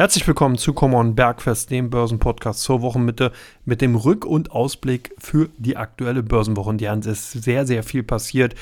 Herzlich willkommen zu Common Bergfest, dem Börsenpodcast zur Wochenmitte mit dem Rück- und Ausblick für die aktuelle Börsenwoche. Und ja, es ist sehr, sehr viel passiert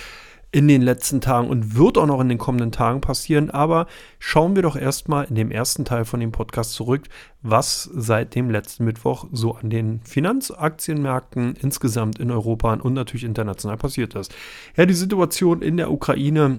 in den letzten Tagen und wird auch noch in den kommenden Tagen passieren. Aber schauen wir doch erstmal in dem ersten Teil von dem Podcast zurück, was seit dem letzten Mittwoch so an den Finanzaktienmärkten insgesamt in Europa und natürlich international passiert ist. Ja, die Situation in der Ukraine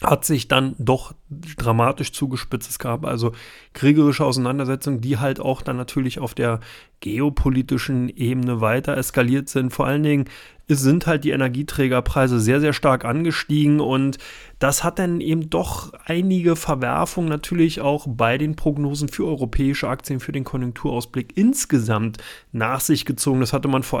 hat sich dann doch dramatisch zugespitzt. Es gab also kriegerische Auseinandersetzungen, die halt auch dann natürlich auf der geopolitischen Ebene weiter eskaliert sind. Vor allen Dingen es sind halt die Energieträgerpreise sehr, sehr stark angestiegen und das hat dann eben doch einige Verwerfungen natürlich auch bei den Prognosen für europäische Aktien für den Konjunkturausblick insgesamt nach sich gezogen. Das hatte man vor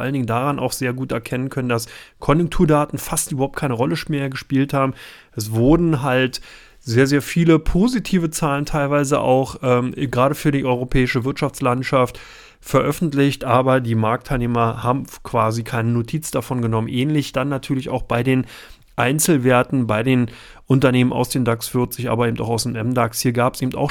allen Dingen daran auch sehr gut erkennen können, dass Konjunkturdaten fast überhaupt keine Rolle mehr gespielt haben. Es wurden halt sehr, sehr viele positive Zahlen teilweise auch, ähm, gerade für die europäische Wirtschaftslandschaft veröffentlicht, aber die Marktteilnehmer haben quasi keine Notiz davon genommen. Ähnlich dann natürlich auch bei den Einzelwerten, bei den Unternehmen aus den DAX 40, aber eben auch aus dem MDAX. Hier gab es eben auch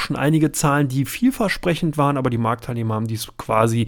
schon einige Zahlen, die vielversprechend waren, aber die Marktteilnehmer haben dies quasi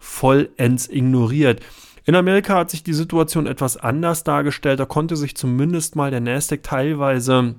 vollends ignoriert. In Amerika hat sich die Situation etwas anders dargestellt. Da konnte sich zumindest mal der Nasdaq teilweise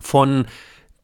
von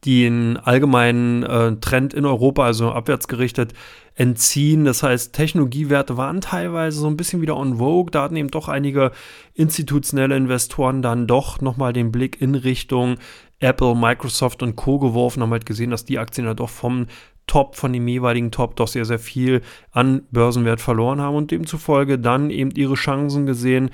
den allgemeinen äh, Trend in Europa, also abwärts gerichtet, entziehen. Das heißt, Technologiewerte waren teilweise so ein bisschen wieder on vogue. Da hatten eben doch einige institutionelle Investoren dann doch nochmal den Blick in Richtung Apple, Microsoft und Co. geworfen, haben halt gesehen, dass die Aktien ja doch vom Top, von dem jeweiligen Top doch sehr, sehr viel an Börsenwert verloren haben und demzufolge dann eben ihre Chancen gesehen,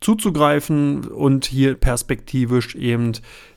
zuzugreifen und hier perspektivisch eben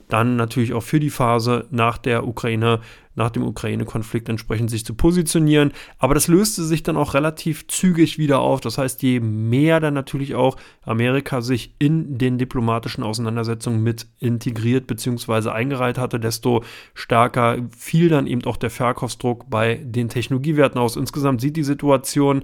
dann natürlich auch für die Phase nach der Ukraine, nach dem Ukraine-Konflikt entsprechend sich zu positionieren. Aber das löste sich dann auch relativ zügig wieder auf. Das heißt, je mehr dann natürlich auch Amerika sich in den diplomatischen Auseinandersetzungen mit integriert bzw. eingereiht hatte, desto stärker fiel dann eben auch der Verkaufsdruck bei den Technologiewerten aus. Insgesamt sieht die Situation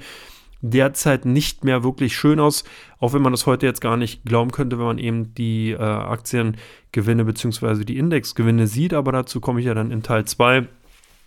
derzeit nicht mehr wirklich schön aus, auch wenn man das heute jetzt gar nicht glauben könnte, wenn man eben die äh, Aktiengewinne bzw. die Indexgewinne sieht, aber dazu komme ich ja dann in Teil 2.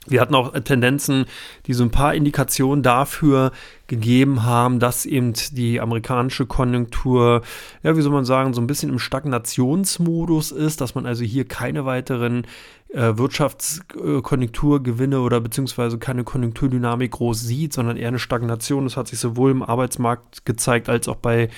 Wir hatten auch Tendenzen, die so ein paar Indikationen dafür gegeben haben, dass eben die amerikanische Konjunktur, ja, wie soll man sagen, so ein bisschen im Stagnationsmodus ist, dass man also hier keine weiteren äh, Wirtschaftskonjunkturgewinne oder beziehungsweise keine Konjunkturdynamik groß sieht, sondern eher eine Stagnation. Das hat sich sowohl im Arbeitsmarkt gezeigt als auch bei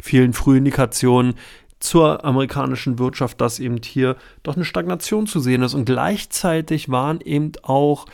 vielen Frühindikationen zur amerikanischen Wirtschaft, dass eben hier doch eine Stagnation zu sehen ist. Und gleichzeitig waren eben auch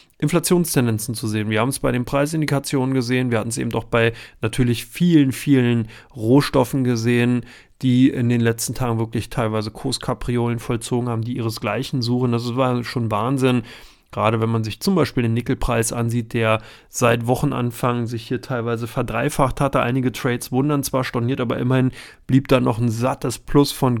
Inflationstendenzen zu sehen. Wir haben es bei den Preisindikationen gesehen, wir hatten es eben doch bei natürlich vielen, vielen Rohstoffen gesehen, die in den letzten Tagen wirklich teilweise Kurskapriolen vollzogen haben, die ihresgleichen suchen. Das war schon Wahnsinn. Gerade wenn man sich zum Beispiel den Nickelpreis ansieht, der seit Wochenanfang sich hier teilweise verdreifacht hatte. Einige Trades wundern zwar storniert, aber immerhin blieb da noch ein sattes Plus von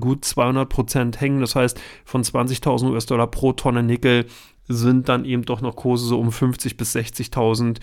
gut 200 Prozent hängen. Das heißt, von 20.000 US-Dollar pro Tonne Nickel sind dann eben doch noch Kurse so um 50 bis 60.000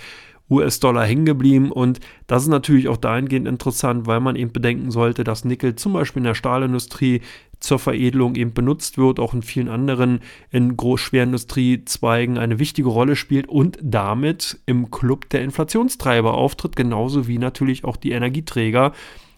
US-Dollar hängen geblieben. Und das ist natürlich auch dahingehend interessant, weil man eben bedenken sollte, dass Nickel zum Beispiel in der Stahlindustrie zur Veredelung eben benutzt wird, auch in vielen anderen in Großschwerindustriezweigen eine wichtige Rolle spielt und damit im Club der Inflationstreiber auftritt, genauso wie natürlich auch die Energieträger,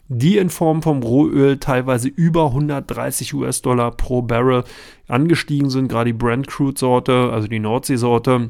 die in Form vom Rohöl teilweise über 130 US-Dollar pro Barrel angestiegen sind, gerade die Brent Crude Sorte, also die Nordsee-Sorte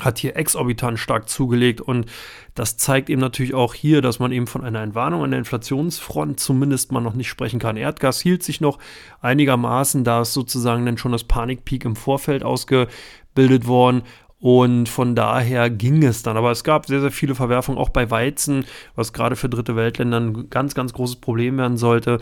hat hier exorbitant stark zugelegt und das zeigt eben natürlich auch hier, dass man eben von einer Entwarnung an der Inflationsfront zumindest mal noch nicht sprechen kann. Erdgas hielt sich noch einigermaßen, da ist sozusagen dann schon das Panikpeak im Vorfeld ausgebildet worden und von daher ging es dann. Aber es gab sehr, sehr viele Verwerfungen, auch bei Weizen, was gerade für dritte Weltländer ein ganz, ganz großes Problem werden sollte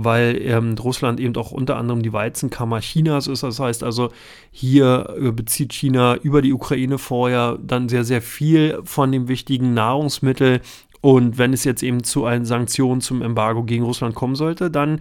weil ähm, Russland eben auch unter anderem die Weizenkammer Chinas ist. Das heißt also, hier äh, bezieht China über die Ukraine vorher dann sehr, sehr viel von dem wichtigen Nahrungsmittel. Und wenn es jetzt eben zu allen Sanktionen zum Embargo gegen Russland kommen sollte, dann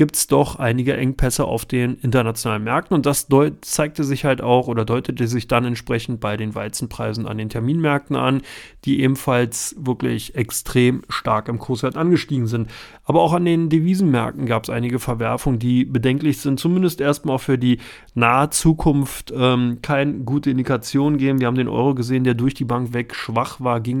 gibt es doch einige Engpässe auf den internationalen Märkten und das zeigte sich halt auch oder deutete sich dann entsprechend bei den Weizenpreisen an den Terminmärkten an, die ebenfalls wirklich extrem stark im Kurswert angestiegen sind. Aber auch an den Devisenmärkten gab es einige Verwerfungen, die bedenklich sind, zumindest erstmal für die nahe Zukunft ähm, keine gute Indikation geben. Wir haben den Euro gesehen, der durch die Bank weg schwach war gegen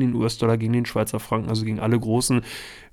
den US-Dollar, gegen den Schweizer Franken, also gegen alle großen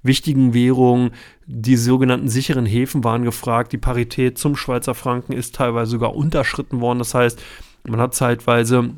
wichtigen Währungen. Die sogenannten sicheren Häfen waren gefragt. Die Parität zum Schweizer Franken ist teilweise sogar unterschritten worden. Das heißt, man hat zeitweise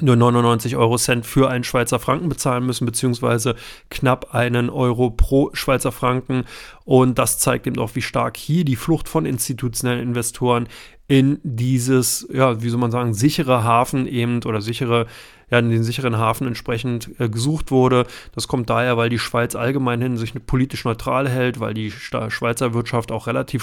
nur 99 Euro Cent für einen Schweizer Franken bezahlen müssen, beziehungsweise knapp einen Euro pro Schweizer Franken. Und das zeigt eben auch, wie stark hier die Flucht von institutionellen Investoren in dieses, ja, wie soll man sagen, sichere Hafen eben oder sichere ja, in den sicheren Hafen entsprechend äh, gesucht wurde. Das kommt daher, weil die Schweiz allgemein hin sich politisch neutral hält, weil die Sta Schweizer Wirtschaft auch relativ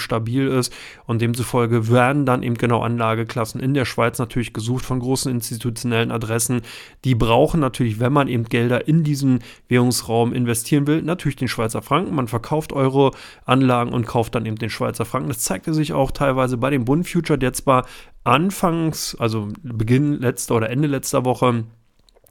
stabil ist und demzufolge werden dann eben genau Anlageklassen in der Schweiz natürlich gesucht von großen institutionellen Adressen. Die brauchen natürlich, wenn man eben Gelder in diesen Währungsraum investieren will, natürlich den Schweizer Franken. Man verkauft Euro-Anlagen und kauft dann eben den Schweizer Franken. Das zeigte sich auch teilweise bei dem Bund Future, der zwar anfangs, also Beginn letzter oder Ende letzter Woche,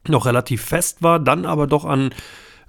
noch relativ fest war, dann aber doch an,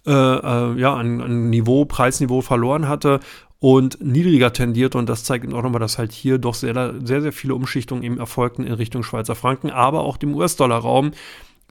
äh, äh, ja, an, an Niveau, Preisniveau verloren hatte und niedriger tendiert. Und das zeigt auch nochmal, dass halt hier doch sehr, sehr, sehr viele Umschichtungen eben erfolgten in Richtung Schweizer Franken, aber auch dem US-Dollar-Raum.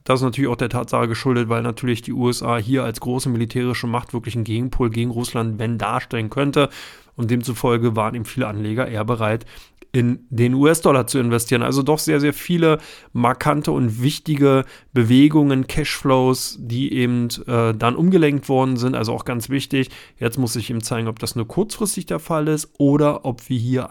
Das ist natürlich auch der Tatsache geschuldet, weil natürlich die USA hier als große militärische Macht wirklich einen Gegenpol gegen Russland, wenn darstellen könnte. Und demzufolge waren eben viele Anleger eher bereit, in den US-Dollar zu investieren. Also doch sehr, sehr viele markante und wichtige Bewegungen, Cashflows, die eben äh, dann umgelenkt worden sind. Also auch ganz wichtig. Jetzt muss ich ihm zeigen, ob das nur kurzfristig der Fall ist oder ob wir hier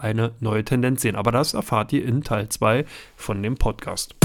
eine neue Tendenz sehen. Aber das erfahrt ihr in Teil 2 von dem Podcast.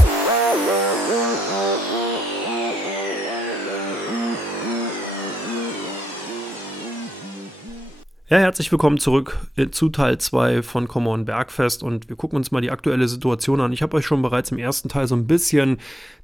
Ja, herzlich willkommen zurück äh, zu Teil 2 von Come On Bergfest und wir gucken uns mal die aktuelle Situation an. Ich habe euch schon bereits im ersten Teil so ein bisschen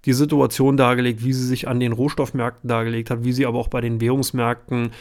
die Situation dargelegt, wie sie sich an den Rohstoffmärkten dargelegt hat, wie sie aber auch bei den Währungsmärkten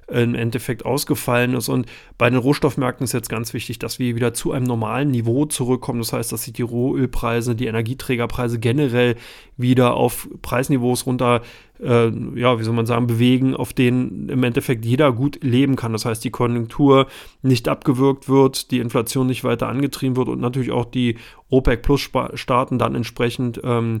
im Endeffekt ausgefallen ist. Und bei den Rohstoffmärkten ist jetzt ganz wichtig, dass wir wieder zu einem normalen Niveau zurückkommen. Das heißt, dass sich die Rohölpreise, die Energieträgerpreise generell wieder auf Preisniveaus runter, äh, ja, wie soll man sagen, bewegen, auf denen im Endeffekt jeder gut leben kann. Das heißt, die Konjunktur nicht abgewürgt wird, die Inflation nicht weiter angetrieben wird und natürlich auch die OPEC-Plus-Staaten dann entsprechend ähm,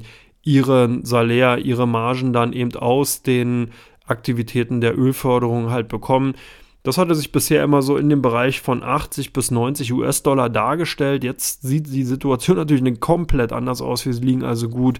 ihren Salär, ihre Margen dann eben aus den Aktivitäten der Ölförderung halt bekommen. Das hatte sich bisher immer so in dem Bereich von 80 bis 90 US-Dollar dargestellt. Jetzt sieht die Situation natürlich komplett anders aus. Wir liegen also gut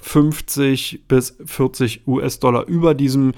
50 bis 40 US-Dollar über diesem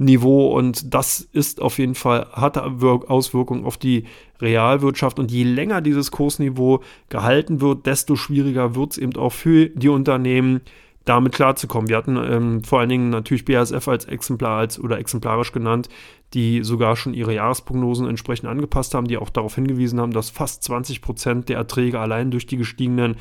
Niveau und das ist auf jeden Fall, hat Auswirkungen auf die Realwirtschaft und je länger dieses Kursniveau gehalten wird, desto schwieriger wird es eben auch für die Unternehmen, damit klarzukommen. Wir hatten ähm, vor allen Dingen natürlich BASF als Exemplar als, oder exemplarisch genannt, die sogar schon ihre Jahresprognosen entsprechend angepasst haben, die auch darauf hingewiesen haben, dass fast 20 Prozent der Erträge allein durch die gestiegenen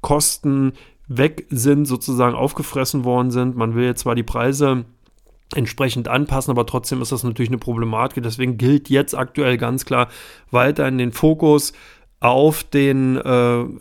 Kosten weg sind, sozusagen aufgefressen worden sind. Man will jetzt zwar die Preise entsprechend anpassen, aber trotzdem ist das natürlich eine Problematik. Deswegen gilt jetzt aktuell ganz klar weiter in den Fokus auf den äh,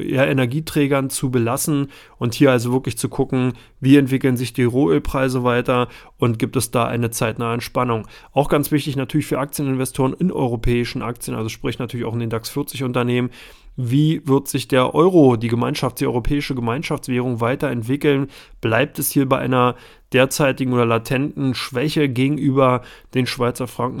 ja, Energieträgern zu belassen und hier also wirklich zu gucken, wie entwickeln sich die Rohölpreise weiter und gibt es da eine zeitnahe Entspannung. Auch ganz wichtig natürlich für Aktieninvestoren in europäischen Aktien, also sprich natürlich auch in den DAX 40 Unternehmen, wie wird sich der Euro, die Gemeinschaft, die europäische Gemeinschaftswährung weiterentwickeln? Bleibt es hier bei einer derzeitigen oder latenten Schwäche gegenüber den Schweizer Franken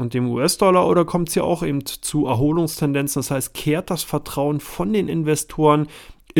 und dem US-Dollar oder kommt es hier auch eben zu Erholungstendenzen? Das heißt, kehrt das Vertrauen von den Investoren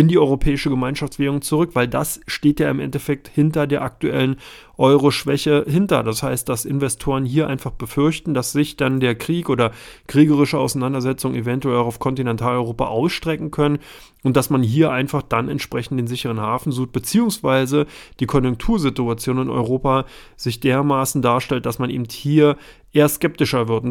in die europäische Gemeinschaftswährung zurück, weil das steht ja im Endeffekt hinter der aktuellen Euro-Schwäche hinter. Das heißt, dass Investoren hier einfach befürchten, dass sich dann der Krieg oder kriegerische Auseinandersetzungen eventuell auch auf Kontinentaleuropa ausstrecken können und dass man hier einfach dann entsprechend den sicheren Hafen sucht, beziehungsweise die Konjunktursituation in Europa sich dermaßen darstellt, dass man eben hier eher skeptischer wird. Und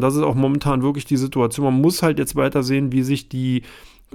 das ist auch momentan wirklich die Situation. Man muss halt jetzt weiter sehen, wie sich die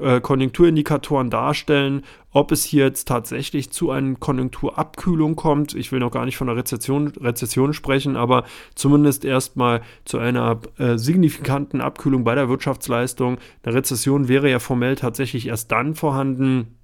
äh, Konjunkturindikatoren darstellen, ob es hier jetzt tatsächlich zu einer Konjunkturabkühlung kommt. Ich will noch gar nicht von einer Rezession, Rezession sprechen, aber zumindest erstmal zu einer äh, signifikanten Abkühlung bei der Wirtschaftsleistung. Eine Rezession wäre ja formell tatsächlich erst dann vorhanden,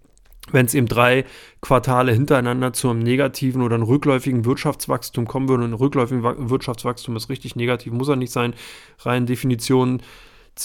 wenn es eben drei Quartale hintereinander zu einem negativen oder einem rückläufigen Wirtschaftswachstum kommen würde. Und ein rückläufiges Wirtschaftswachstum ist richtig negativ, muss er nicht sein, rein Definition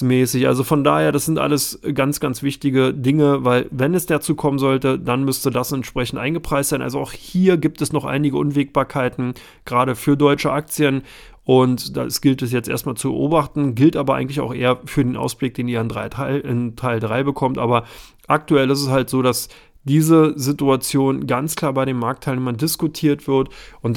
mäßig. Also von daher, das sind alles ganz, ganz wichtige Dinge, weil wenn es dazu kommen sollte, dann müsste das entsprechend eingepreist sein. Also auch hier gibt es noch einige Unwägbarkeiten, gerade für deutsche Aktien. Und das gilt es jetzt erstmal zu beobachten, gilt aber eigentlich auch eher für den Ausblick, den ihr in, drei Teil, in Teil 3 bekommt. Aber aktuell ist es halt so, dass diese Situation ganz klar bei den Marktteilnehmern diskutiert wird und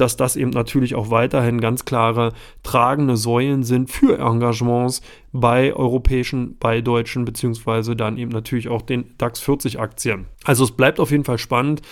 dass das eben natürlich auch weiterhin ganz klare tragende Säulen sind für Engagements bei europäischen, bei deutschen, beziehungsweise dann eben natürlich auch den DAX 40 Aktien. Also es bleibt auf jeden Fall spannend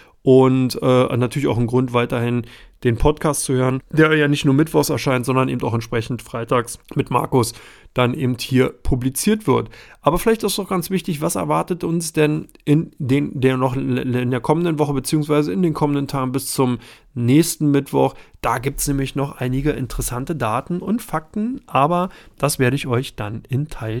und äh, natürlich auch ein Grund weiterhin den Podcast zu hören, der ja nicht nur mittwochs erscheint, sondern eben auch entsprechend freitags mit Markus dann eben hier publiziert wird. Aber vielleicht ist doch ganz wichtig, was erwartet uns denn in den, der noch in der kommenden Woche beziehungsweise in den kommenden Tagen bis zum nächsten Mittwoch. Da gibt es nämlich noch einige interessante Daten und Fakten, aber das werde ich euch dann in Teil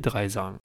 3 sagen.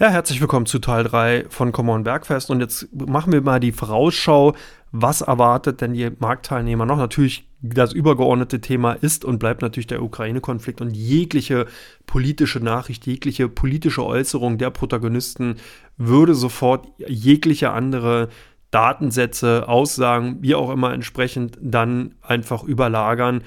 Ja, herzlich willkommen zu Teil 3 von Common Bergfest und jetzt machen wir mal die Vorausschau. Was erwartet denn die Marktteilnehmer noch? Natürlich das übergeordnete Thema ist und bleibt natürlich der Ukraine-Konflikt und jegliche politische Nachricht, jegliche politische Äußerung der Protagonisten würde sofort jegliche andere Datensätze, Aussagen, wie auch immer entsprechend dann einfach überlagern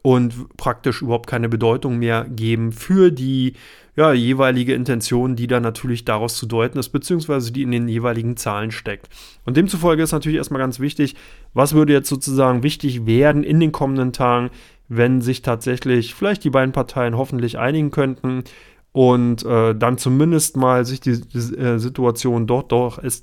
und praktisch überhaupt keine Bedeutung mehr geben für die ja, jeweilige Intention, die da natürlich daraus zu deuten ist, beziehungsweise die in den jeweiligen Zahlen steckt. Und demzufolge ist natürlich erstmal ganz wichtig, was würde jetzt sozusagen wichtig werden in den kommenden Tagen, wenn sich tatsächlich vielleicht die beiden Parteien hoffentlich einigen könnten und äh, dann zumindest mal sich die, die äh, Situation dort doch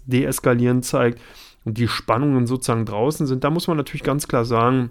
deeskalieren zeigt und die Spannungen sozusagen draußen sind. Da muss man natürlich ganz klar sagen,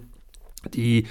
die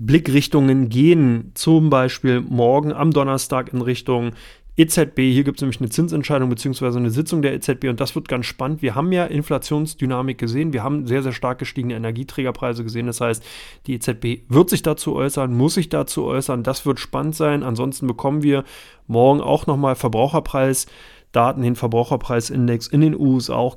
Blickrichtungen gehen zum Beispiel morgen am Donnerstag in Richtung EZB. Hier gibt es nämlich eine Zinsentscheidung bzw. eine Sitzung der EZB und das wird ganz spannend. Wir haben ja Inflationsdynamik gesehen, wir haben sehr, sehr stark gestiegene Energieträgerpreise gesehen. Das heißt, die EZB wird sich dazu äußern, muss sich dazu äußern. Das wird spannend sein. Ansonsten bekommen wir morgen auch nochmal Verbraucherpreis. Daten, den Verbraucherpreisindex in den USA auch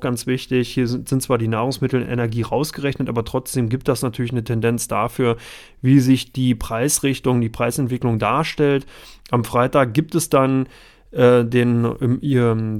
ganz wichtig. Hier sind, sind zwar die Nahrungsmittel und Energie rausgerechnet, aber trotzdem gibt das natürlich eine Tendenz dafür, wie sich die Preisrichtung, die Preisentwicklung darstellt. Am Freitag gibt es dann äh, den,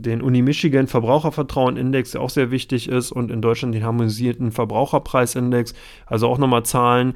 den Uni Michigan Verbrauchervertrauen-Index, der auch sehr wichtig ist, und in Deutschland den harmonisierten Verbraucherpreisindex, also auch nochmal Zahlen,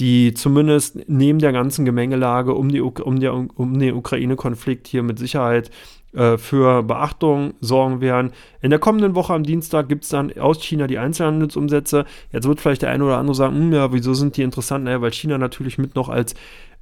die zumindest neben der ganzen Gemengelage um, die, um, der, um den Ukraine-Konflikt hier mit Sicherheit äh, für Beachtung sorgen werden. In der kommenden Woche am Dienstag gibt es dann aus China die Einzelhandelsumsätze. Jetzt wird vielleicht der eine oder andere sagen, hm, ja, wieso sind die interessant? Naja, weil China natürlich mit noch als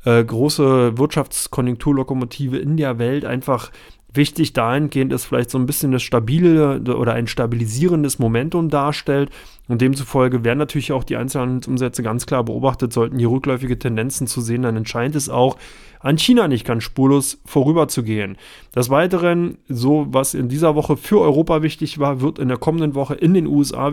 äh, große Wirtschaftskonjunkturlokomotive in der Welt einfach wichtig dahingehend ist, vielleicht so ein bisschen das stabile oder ein stabilisierendes Momentum darstellt. Und demzufolge werden natürlich auch die Einzelhandelsumsätze ganz klar beobachtet. Sollten hier rückläufige Tendenzen zu sehen, dann entscheidend es auch, an China nicht ganz spurlos vorüberzugehen. Des Weiteren, so was in dieser Woche für Europa wichtig war, wird in der kommenden Woche in den USA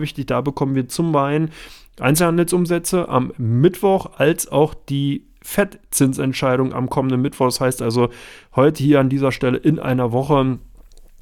wichtig. Da bekommen wir zum einen Einzelhandelsumsätze am Mittwoch als auch die FED-Zinsentscheidung am kommenden Mittwoch. Das heißt also, heute hier an dieser Stelle in einer Woche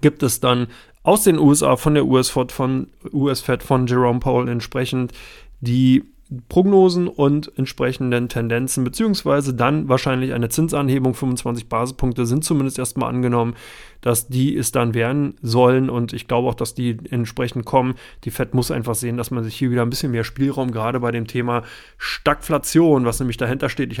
gibt es dann aus den USA von der US-Fed von, US von Jerome Powell entsprechend die Prognosen und entsprechenden Tendenzen, beziehungsweise dann wahrscheinlich eine Zinsanhebung, 25 Basispunkte sind zumindest erstmal angenommen, dass die es dann werden sollen. Und ich glaube auch, dass die entsprechend kommen. Die FED muss einfach sehen, dass man sich hier wieder ein bisschen mehr Spielraum, gerade bei dem Thema Stagflation, was nämlich dahinter steht, ich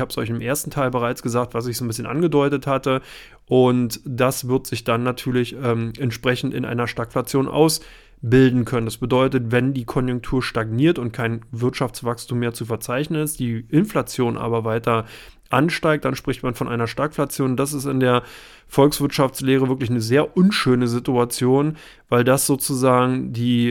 habe es euch im ersten Teil bereits gesagt, was ich so ein bisschen angedeutet hatte. Und das wird sich dann natürlich ähm, entsprechend in einer Stagflation aus bilden können. Das bedeutet, wenn die Konjunktur stagniert und kein Wirtschaftswachstum mehr zu verzeichnen ist, die Inflation aber weiter ansteigt, dann spricht man von einer Stagflation. Das ist in der Volkswirtschaftslehre wirklich eine sehr unschöne Situation, weil das sozusagen die,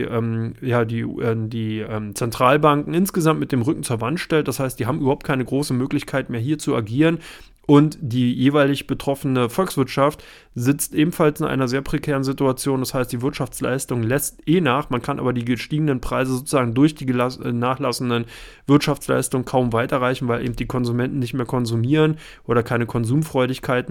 ähm, ja, die, äh, die ähm, Zentralbanken insgesamt mit dem Rücken zur Wand stellt. Das heißt, die haben überhaupt keine große Möglichkeit mehr hier zu agieren. Und die jeweilig betroffene Volkswirtschaft sitzt ebenfalls in einer sehr prekären Situation. Das heißt, die Wirtschaftsleistung lässt eh nach. Man kann aber die gestiegenen Preise sozusagen durch die äh, nachlassenden Wirtschaftsleistungen kaum weiterreichen, weil eben die Konsumenten nicht mehr konsumieren oder keine Konsumfreudigkeit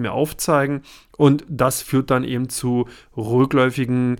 mehr aufzeigen. Und das führt dann eben zu rückläufigen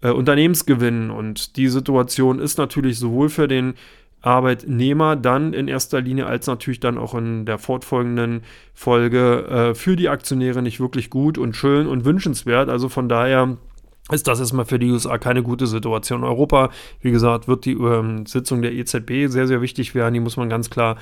äh, Unternehmensgewinnen. Und die Situation ist natürlich sowohl für den Arbeitnehmer dann in erster Linie als natürlich dann auch in der fortfolgenden Folge äh, für die Aktionäre nicht wirklich gut und schön und wünschenswert. Also von daher ist das erstmal für die USA keine gute Situation. Europa, wie gesagt, wird die ähm, Sitzung der EZB sehr, sehr wichtig werden. Die muss man ganz klar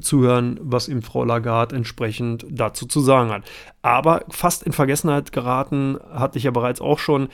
zuhören, was ihm Frau Lagarde entsprechend dazu zu sagen hat. Aber fast in Vergessenheit geraten, hatte ich ja bereits auch schon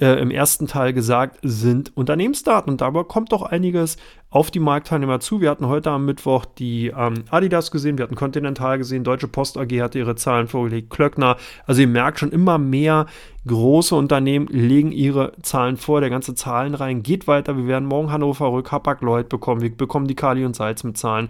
äh, im ersten Teil gesagt, sind Unternehmensdaten. Und dabei kommt doch einiges auf die Marktteilnehmer zu. Wir hatten heute am Mittwoch die ähm, Adidas gesehen, wir hatten Continental gesehen, Deutsche Post AG hatte ihre Zahlen vorgelegt, Klöckner. Also ihr merkt schon immer mehr große Unternehmen legen ihre Zahlen vor. Der ganze Zahlenreihen geht weiter. Wir werden morgen Hannover Rück, Hapag Lloyd bekommen. Wir bekommen die Kali und Salz mit Zahlen.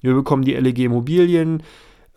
Wir bekommen die LEG Immobilien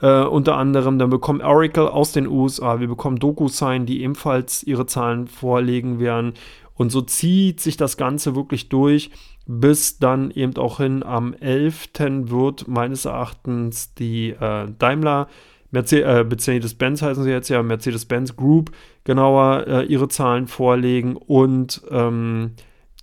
äh, unter anderem. Dann bekommen Oracle aus den USA, wir bekommen DocuSign, die ebenfalls ihre Zahlen vorlegen werden. Und so zieht sich das Ganze wirklich durch, bis dann eben auch hin am 11. wird meines Erachtens die äh, Daimler äh, Mercedes-Benz heißen sie jetzt ja, Mercedes-Benz Group genauer äh, ihre Zahlen vorlegen und ähm,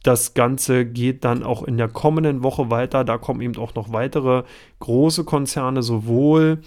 das Ganze geht dann auch in der kommenden Woche weiter. Da kommen eben auch noch weitere große Konzerne, sowohl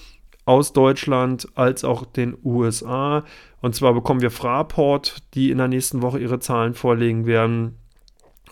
aus Deutschland als auch den USA. Und zwar bekommen wir Fraport, die in der nächsten Woche ihre Zahlen vorlegen werden.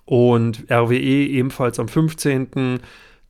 Und RWE ebenfalls am 15.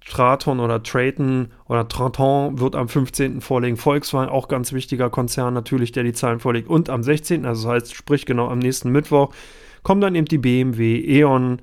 Traton oder Traton oder Traton wird am 15. vorlegen. Volkswagen, auch ganz wichtiger Konzern natürlich, der die Zahlen vorlegt. Und am 16., also das heißt, sprich genau am nächsten Mittwoch, kommen dann eben die BMW, E.ON,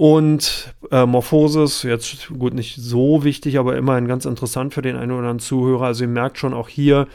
und äh, Morphosis, jetzt gut nicht so wichtig, aber immerhin ganz interessant für den einen oder anderen Zuhörer. Also ihr merkt schon, auch hier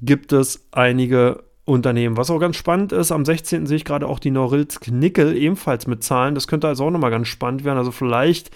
gibt es einige Unternehmen. Was auch ganz spannend ist, am 16. sehe ich gerade auch die Norilsk Nickel ebenfalls mit Zahlen. Das könnte also auch nochmal ganz spannend werden. Also vielleicht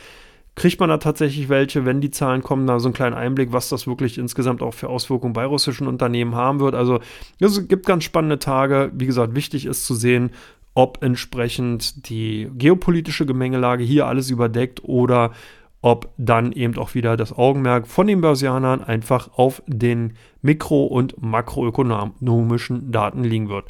kriegt man da tatsächlich welche, wenn die Zahlen kommen, da so einen kleinen Einblick, was das wirklich insgesamt auch für Auswirkungen bei russischen Unternehmen haben wird. Also es gibt ganz spannende Tage. Wie gesagt, wichtig ist zu sehen, ob entsprechend die geopolitische Gemengelage hier alles überdeckt oder ob dann eben auch wieder das Augenmerk von den Börsianern einfach auf den mikro- und makroökonomischen Daten liegen wird.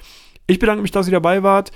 Ich bedanke mich, dass ihr dabei wart.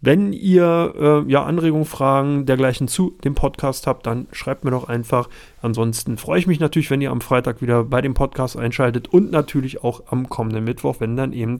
Wenn ihr äh, ja Anregungen, Fragen dergleichen zu dem Podcast habt, dann schreibt mir doch einfach. Ansonsten freue ich mich natürlich, wenn ihr am Freitag wieder bei dem Podcast einschaltet und natürlich auch am kommenden Mittwoch, wenn dann eben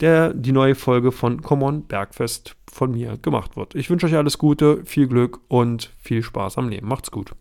der, die neue Folge von Common Bergfest von mir gemacht wird. Ich wünsche euch alles Gute, viel Glück und viel Spaß am Leben. Macht's gut.